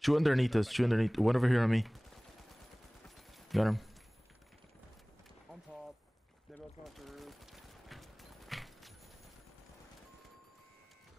Two underneath us. Two underneath. One over here on me. Got him. On top. They both went the roof.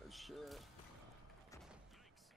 Good shit.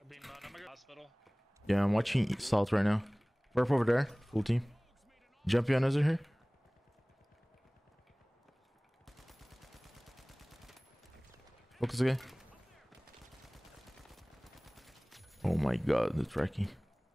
I'm being run. I'm gonna go hospital. Yeah, I'm watching Salt right now. Purple over there. Full team. Jumpy on us here. Focus again. Oh my god, the tracking.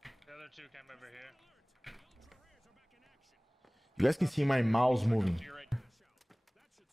The other two came over here. You guys can see my mouse moving.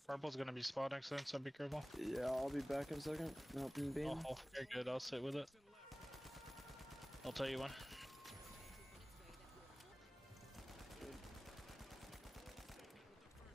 Purple's gonna be spot next soon, so be careful. Yeah, I'll be back in a second. Helping beam. Oh, oh, very good. I'll sit with it. I'll tell you when.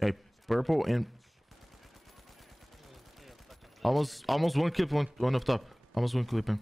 Hey, purple and almost almost one clip, one one up top. Almost one clip him.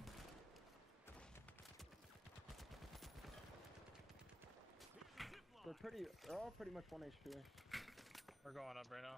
They're pretty. They're all pretty much one HP. We're going up right now.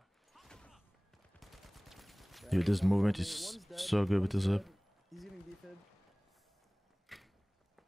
Dude, this movement is dead, so good with this up. He's getting defib.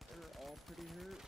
They're all pretty hurt.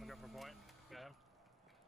Look up for point. Got him.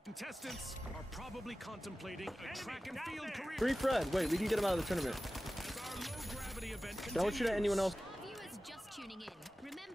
Contestants are probably contemplating a track and field career Free Fred. Wait, we can get him out of the tournament. as our low gravity event Don't shoot at anyone else.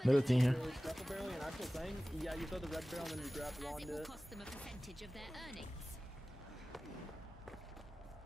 Remember Another that team here. Really, grapple barrel and actual thing. Yeah, you throw the red barrel and then you grab as it will cost them a percentage of their earnings.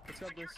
Let's got this.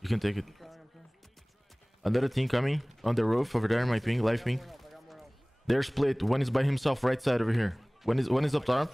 You can take it. I'm trying, I'm trying. Another team coming on the roof over there. My ping, live I ping. got more health, I got more health. They're split. One is by himself, right side over here. One is one is up top.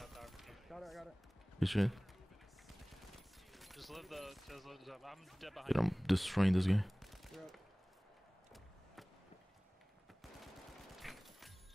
Got it, I got it. Good shit. Just live the. Just live the. I'm dead behind. Dude, I'm destroying this guy.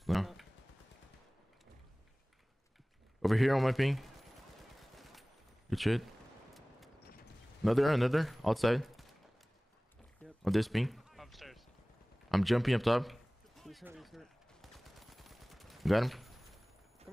We're up. No. Over here on my ping. Good shit. Another, another outside. Yep. On this ping. Upstairs. I'm jumping up top. He's hurt, he's hurt. Got him.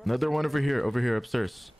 Another one over here, over here upstairs.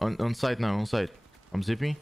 On on site now, on site. I'm zipping.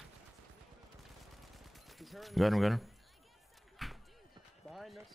He's hurt. Got him, got him. Behind us.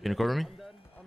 Can you cover me? I'm dead. I'm.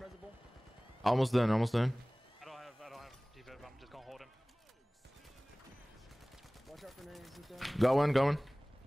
Almost done, almost done. Got one, got one.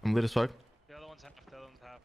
I'm lit as fuck. The other one's half. The other one's half.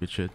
Good shit.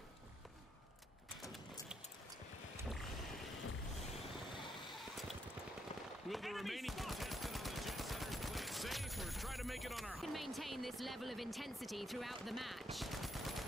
Will the remaining contestant on the Jet Setters play it safe or try to make it on our Can maintain this level of intensity throughout the match.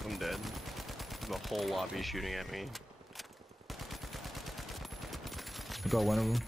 I'm dead. The whole lobby shooting at me. I got one of them.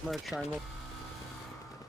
I'm gonna try and look.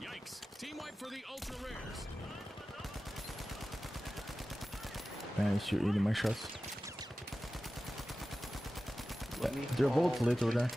Yikes. Team wipe for the ultra rares. Nice, you're eating my shots. Let me They're both lit over there.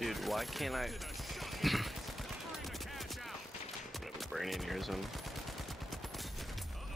Dude, why can't I? did a shot. Covering a cash out. Burning ears him.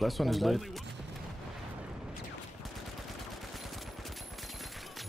Last one is lit. Only one-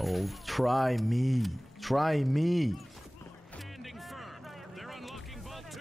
Oh, try me. Try me. Standing firm. They're unlocking Vault 2.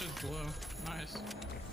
Just blue. Nice.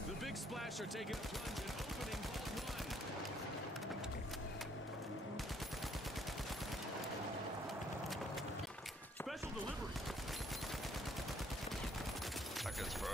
The Big Splash are taking a plunge and opening Vault 1. Special delivery. Seconds, bro.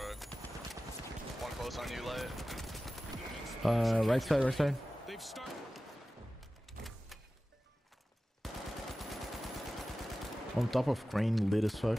One close on you, light. Uh, right side, right side. On top of crane, lit as fuck.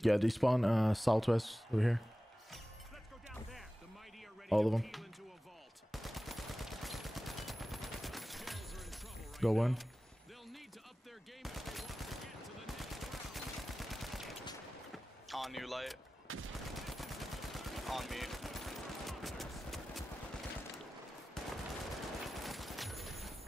Yeah, they spawn uh, southwest over here. Let's go down there. The on you, light. On me.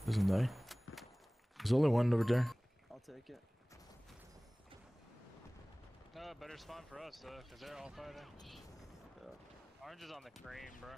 Doesn't die. There's only one over there. I'll take it. No, better spawn for us though, cause they're all fighting. Yeah. Orange is on the green, bro.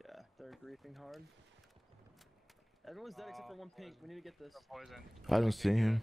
Yeah, they're griefing hard. Everyone's dead except for oh, one pink. We need to get this. Poison. I don't see him.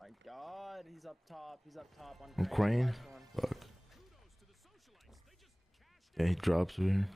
My god, he's up top. He's up top on On crane. crane? Fuck. Kudos to the socialites. They just cashed Yeah, he drops over here.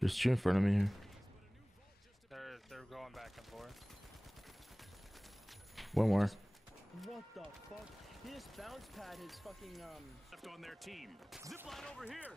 There's two in front of me here. They're they're going back and forth. One more. What the fuck? He just bounce pad his fucking um. left on their team. Zip line over here.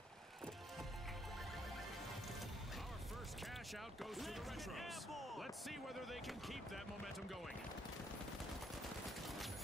Our first cash out goes to the retros. Let's see whether they can keep that momentum going.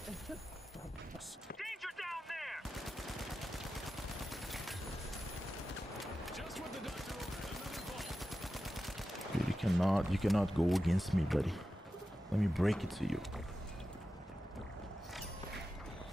Danger down there! Just what the doctor ordered. Another vault. Dude, you cannot, you cannot go against me, buddy. Let me break it to you.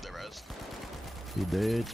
They res. You did.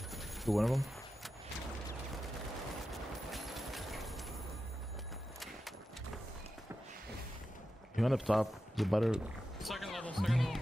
To one of them. He went up top. The butter. Second level, second level.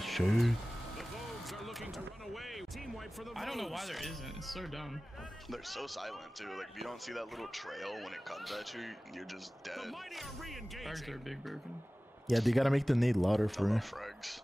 Shoot. The Vogues are looking to run away. Team wipe for the I don't know why there isn't. It's so dumb. They're so silent too. Like if you don't see that little trail when it comes at you, you're just dead. The mighty are Fires re-engaging. big broken. Yeah, they gotta make the nade louder for Double her. frags.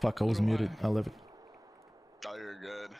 Fuck, I was muted. I. I love it. Oh, you're good.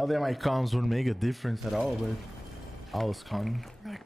Not that my comms would make a difference at all, but I was calm. Rick,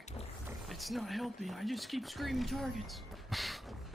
it's not helping. I just keep screaming targets.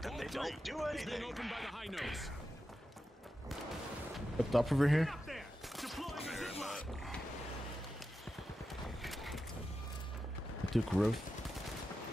And they don't do anything. opened by the high notes. Up top over here. Up there. Deploying the zip line. I took roof.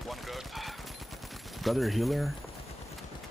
One cooked. Brother healer.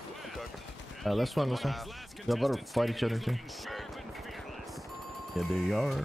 One cooked. Uh, last one, last one. Last They better contestant fight each other too. standing sharp and fearless. Yeah, there you are.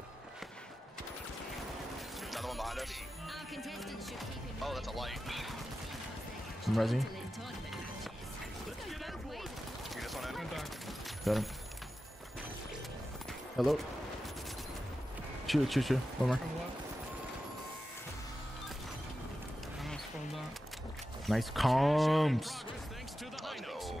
Comms. Progress thanks to the high Let's nose. go.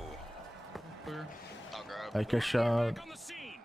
Clear. I'll grab. Like a shot. Back on the scene.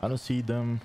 I don't see them.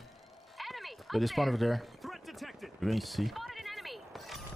Enemy! But they spawn over there. Threat detected. You're going to see. Spotted an enemy!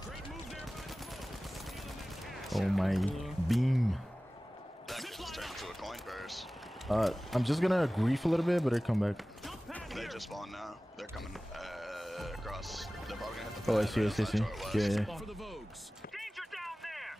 Great move there by the Vogues. Stealing that cash. Oh my beam. That just turned into a coin purse. Uh, I'm just gonna grief a little bit, but I come back. They just spawned now. They're coming uh, across. They're probably gonna hit the. Oh, I see, I but see, I see. not where it Yeah, yeah. For the Vogues. Danger down there.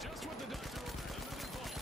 Just what the doctor ordered. Another vault.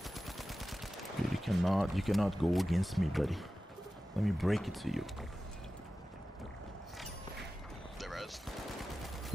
Dude, you cannot, you cannot go against me, buddy. Let me break it to you. They res.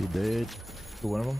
You did. To one of them.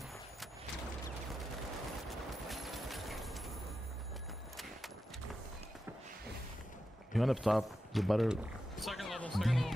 He went up top. The butter. Second level, second level.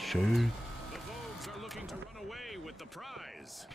Shoot. The Vogues are looking to run away with the prize.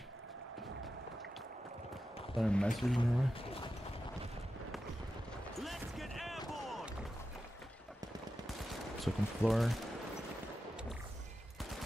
Sorry, message me. right? Let's get airborne. Second floor.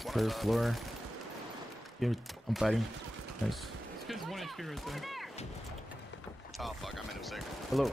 One Third on top. floor. Here, I'm fighting. Nice. This kid's 1 HP right there. Oh fuck! I made a mistake. Hello.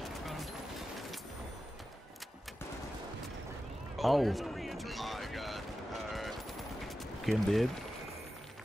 Oh. oh. My god. Alright. Okay, I'm dead.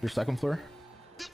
Your second floor. Zip.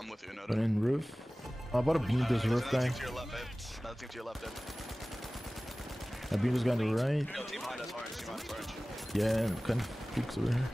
I'm with you, One Noda. in roof. Oh, How about a beam this There's roof another guy? team to your left, Ed. Another team to your left, Ed. A beam this guy on the right. No, team behind us, orange. Team behind us, orange. Yeah, kind of peeks over here.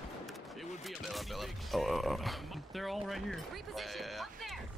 It would be a They left, they left. Oh, oh, oh. They're all right here. Reposition! yeah. Up there!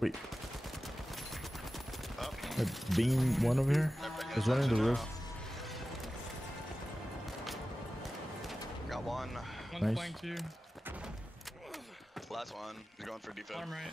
Wait. Up. A beam one over here. There's one in the roof. Got one. One's Nice. flanked you. Last one. You're going for defense. Arm right.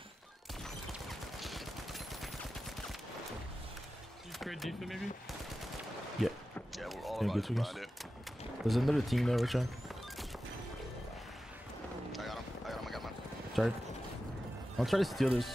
You trade defib maybe? Yeah. Yeah, we're all Yeah, good to to behind guess. it. There's another team there, which one? I got him. I got him. I got him. Sorry. I'll try to steal this.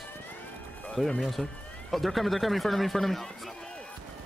Wait on me, on side. Oh, they're coming, they're coming in front of me, in front of me. Now, now.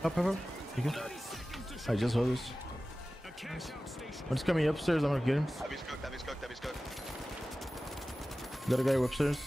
Up, up, up. You good? I just hold this. Cash out station. One's coming upstairs. I'm gonna get him. Cooked, cooked, cooked. The other guy upstairs.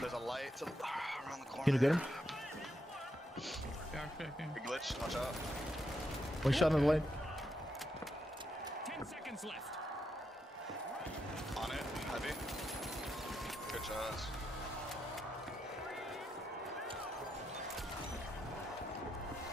There's a light to around the corner. Can you get him? Yeah, okay, okay. Big glitch, watch out. One shot on the light. Ten seconds left. On it, heavy. Good shots.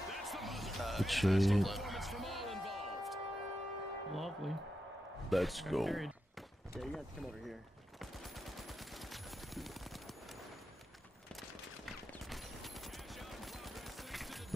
That's the buzzer. Uh, Good shit. Performance from all involved. Lovely. Let's go. Yeah, you have to come over here.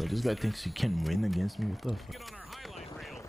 This guy thinks he can win against me. What the fuck? On our highlight reel.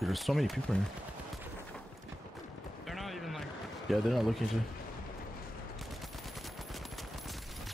There's so many people here. They're not even like. Yeah, they're not looking at you.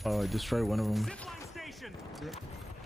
Oh, I destroyed one of them. Zipline station.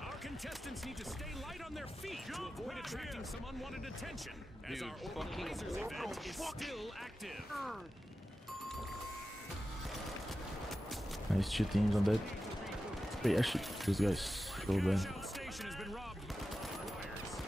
Our contestants need to stay light on their feet to avoid attracting some unwanted attention, as our Orbital Lasers event is still active. Nice shit teams on that. Wait, actually, this guy's so bad. Station has been robbed. Wires.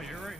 Oh, you're right.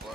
Another one first floor.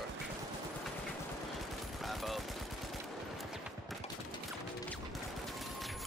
Half health.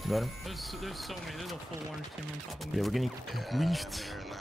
Got him. There's there's so many. There's a full orange team on top of me. Yeah, we're getting Yeah, griefed. I'm.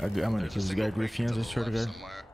I, I'm gonna There's a kill this single guy break Griffians, to I the swear to God. somewhere.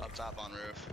Up top on roof.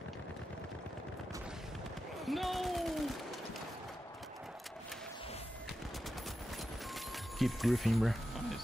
No. Keep griefing, bro. Nice.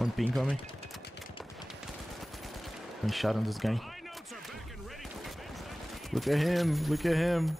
One pink on me. One shot on this guy. Look at him. Look at him.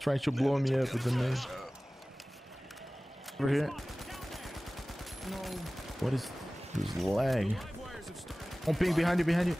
Trying to blow me up with the knife. Over here. What is this lag? One pink behind you, behind you. you.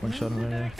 One shot on there.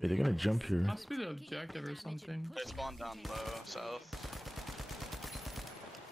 Hey, they're gonna jump here. Must be the objective or something. They spawn down low, south.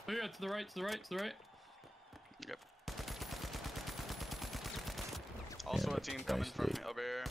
Oh yeah, to the right, to the right, to the right. Yep. Also Yeah, a team coming nice from loot. over here.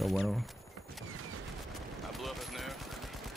Got one of them. I blew up his new.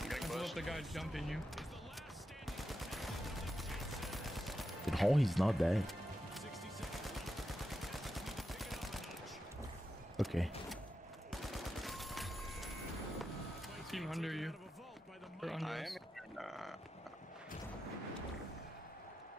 I'm getting I blew up the guy jumping you. But oh, he's not dead. Okay. Team under you. Or under I us. am. Uh,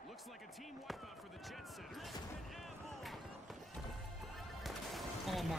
Looks like a team wipeout for the Jet Setter. Oh my.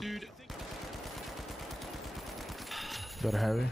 Dude, Gotta have it.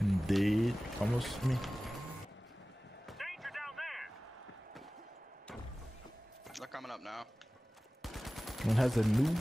Indeed. Almost me. they're coming up now. One has a nuke.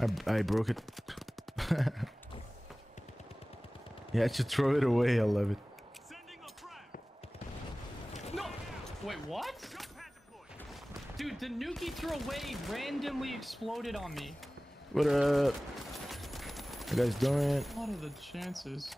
I, I broke it. yeah, I should throw it away. I love it. Sending a no. Wait, what? Dude, the nuke he threw away randomly exploded on me. What up? You guys doing? What are the chances?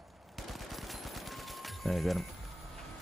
Yeah, I got him.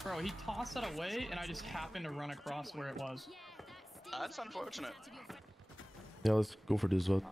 Bro, he tossed that away and I just happened to run across where it was. Yeah, that's that's unfortunate. Yeah, let's go for this vote.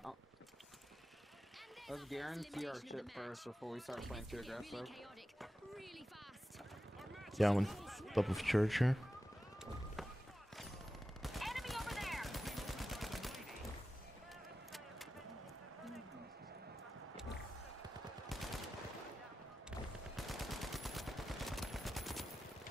Let's guarantee our shit first before we start playing too aggressive. Really really. Yeah, I'm on top of church here. Enemy over.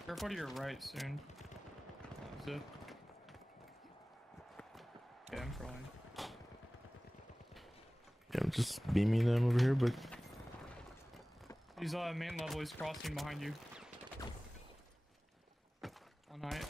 Careful to your right soon. That was it. Okay, I'm trolling. Yeah, I'm just beaming them over here, but He's uh main level, he's crossing behind you. On height.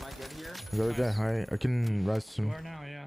Am I good here? the other guy high. I can rise You him. are now, yeah.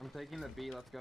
I'm taking the B. Let's go.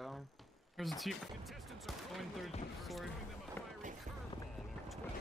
There's a team Contestants are going third story. throwing them a fiery curveball or 12.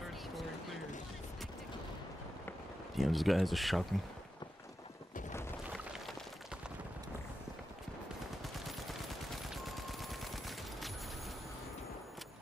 Third story cleared. Damn, this guy has a shotgun.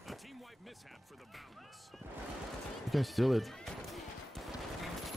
A team wipe mishap for the boundless. You can steal it. No,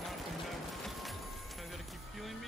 not from them. Guys gotta keep healing me.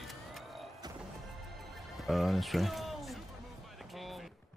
Uh, let's try.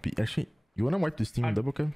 Be actually, you wanna wipe this team I'm- double cap?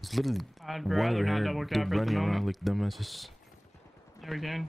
It's literally I'd one rather over not here double cap at the running around like dumbasses. Yeah, we can.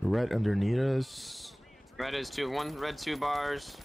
Right underneath us. Red is two. One red, two bars.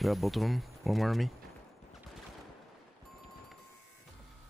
We got both of them. One more on me.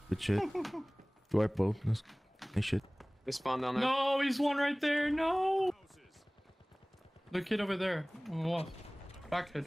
Good shit. Do I both. That's nice shit. They spawned down there. No, he's one right there. No. The kid over there on the left. Back kid.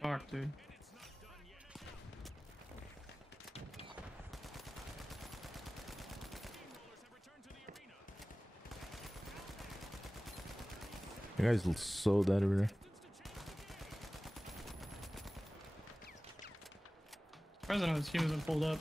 Fuck, dude. You guys look so dead over there. President of the team isn't pulled up.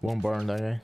One bar on that guy.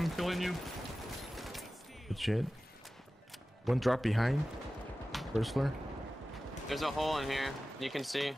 I'm killing you. Good shit. One drop behind. First floor. There's a hole in here. You can see.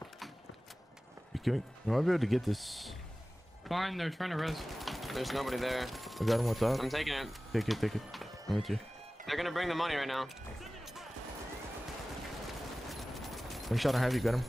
You can. You might be able to get this. Fine, they're trying to res. There's nobody there. I got him with that. I'm taking it. Take it. Take it. I'm with you. They're gonna bring the money right now. One shot I have. You got him.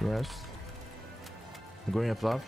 You rest. I'm going up top.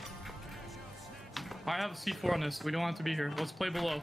I have a C4 on this. We don't have to be here. Let's play below.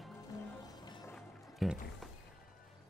Okay.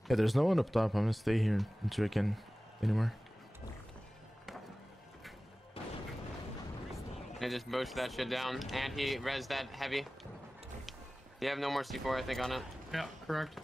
Yeah, there's no one up top. I'm gonna stay here until I can anymore. They just boosted that shit down. And he res that heavy. You have no more C4, I think, on it. Yeah, correct.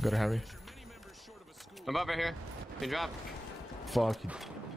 Got a heavy. Above right here. He dropped. Fuck. He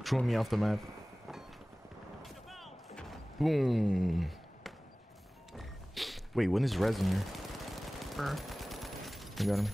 threw me off the map. Boom. Wait, when is Res in here? Sure. I got him.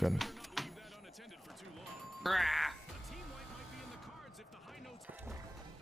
Got him.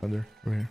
Under, over here.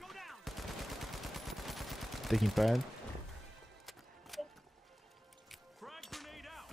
Taking pad.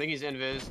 Think he's invis.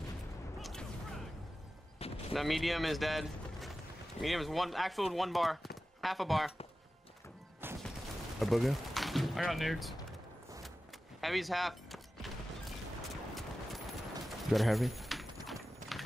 The medium is dead. Medium is one actual one bar. Half a bar. Above you. I got nuked. Heavy's half. Got a heavy.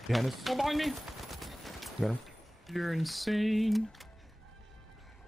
Behind us. Oh, behind me. Got him. You're insane.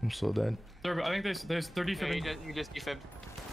I'm so dead. There, I think there's there's 30 Yeah, you fibbing. just, you just defibbed.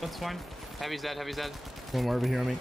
That's fine. Heavy's dead. Heavy's dead. One more over here on me.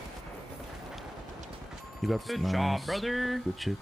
You got this. Good nice. job, brother. Good shit.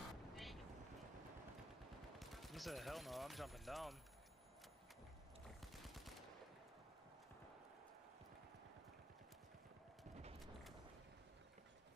He said, hell no, I'm jumping down.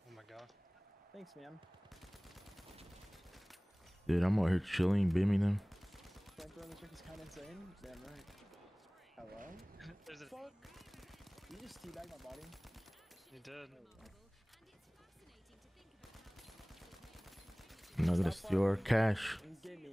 Oh my god. Thanks, man. Dude, I'm out here chilling, beaming them. Flamethrower on this is kind of insane. Damn right. Hello? There's a Fuck. You just teabag my body. He did. Oh. I'm not gonna steal our cash. And give me.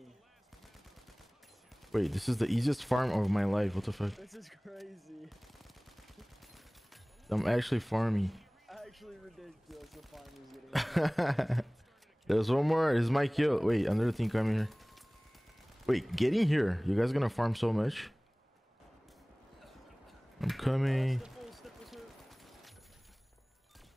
Wait, this is the easiest farm of my life. What the fuck? This is crazy. I'm actually farming. Actually ridiculous. The getting. There's one more. Is my kill? Wait, another thing coming here. Wait, getting here. You guys gonna farm so much? I'm coming.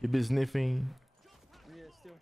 Keep it sniffing. Yeah, still.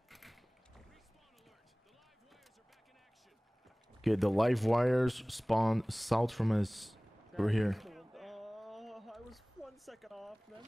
Okay, the live wires spawn south from us. Over here. Oh, I was one second off, man.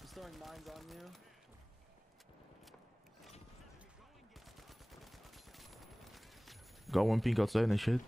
He's throwing mines on you. Got one pink outside. Nice shit.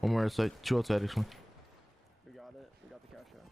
One more outside. Two outside. Actually. We got it. We got the cash out.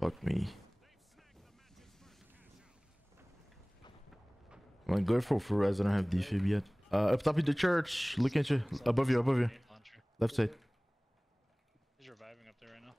Fuck me. I'm gonna go for Furez. I don't have defib yet. Uh, up top of the church. Look at you. Above you. Above you. Left side. He's reviving up there right now.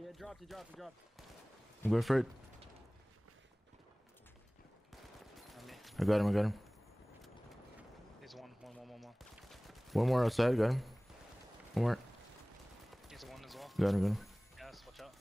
Yeah, dropped. He dropped. He dropped. I'm going for it. I got him. I got him. He's one, one, one, one, one. One more outside. Got him. One more. He's one as well. Got him. Got him. Yes, watch out.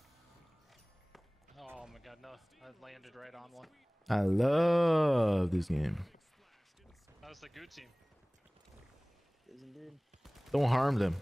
Oh my god, no. I landed right on one. I love this game. That was the good team. Is. Don't harm them.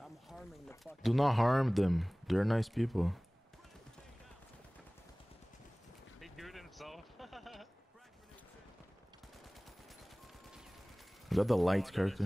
I'm harming the fuck. Do not harm them. They're nice people. He good himself. I got the light Oh, there it is. character.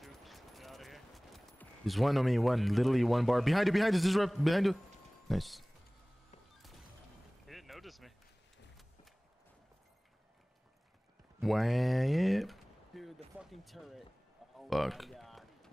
Dude, get out of here. There's one on me. One. Literally one bar. Behind you. Behind you. This is rep. Behind you. Nice. He didn't notice me. Wow. Dude, the fucking turret. Oh Fuck.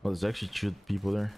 Oh, there's actually two people there.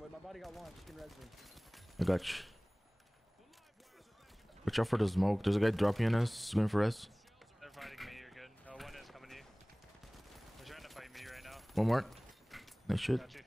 Wait, my body got launched. You can res me. I got you. Watch out for the smoke. There's a guy dropping on us. Going for us. They're fighting me, you're good. No one is coming to you. They're trying to fight me right now. One more. Nice shit. Got you.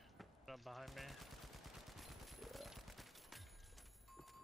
Up behind me.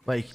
Like,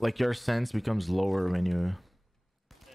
like your sense becomes lower when you. yeah.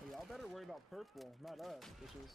Hey, y'all better worry about purple, not us, bitches.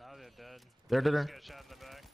Now they're dead. There, there, Just there. got shot in the back. I laser that guy. Got him. Man. We have an event coming up in the arena, and our contestants will probably need to approach things a bit differently.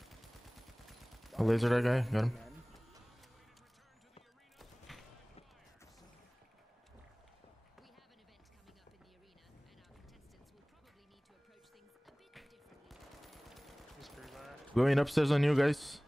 He's pretty bad. Going upstairs on you guys.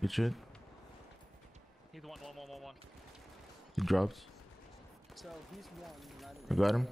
Good shit. He's one, one, one, one, one. He dropped. So he's one. I got him.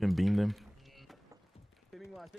Can beam them.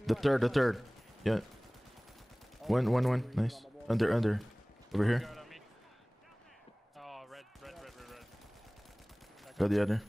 The third, the third. Yeah. One, one, one. Nice. Under, under. Over here. Got the other.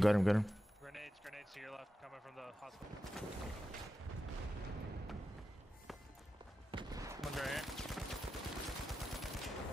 Got him, got him. Grenades, grenades to your left, coming from the hospital. One's right here.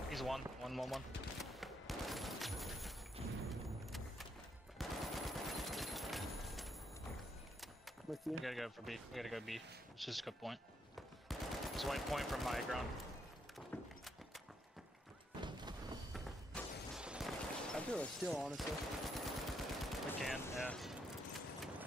He's one, one, one, one. With you. We gotta go for B. We gotta go B. It's just a good point. It's a white point from my ground. I feel a steal, honestly. We can, yeah.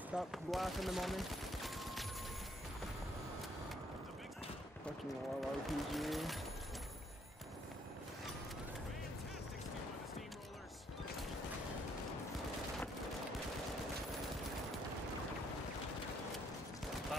Stop blasting them on me. Fucking wall RPG.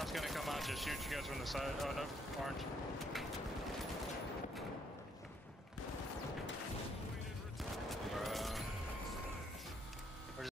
Tom's gonna come out, just shoot you guys from the side. Oh no, orange.